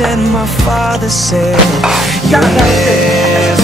and my father said, You'll never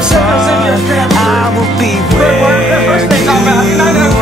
find I will be where you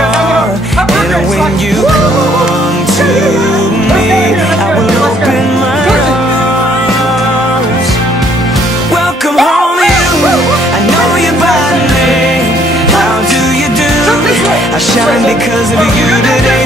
are. And when you come to me, I will open my arms. Welcome home, you. I know you by name. How do you do? I shine because of you today.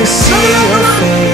to see your face.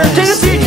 emergency.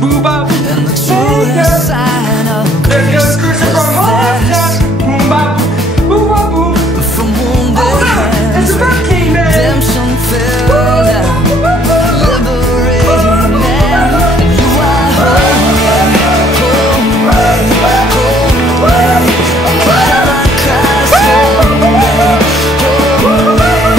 Boob up and look so inside.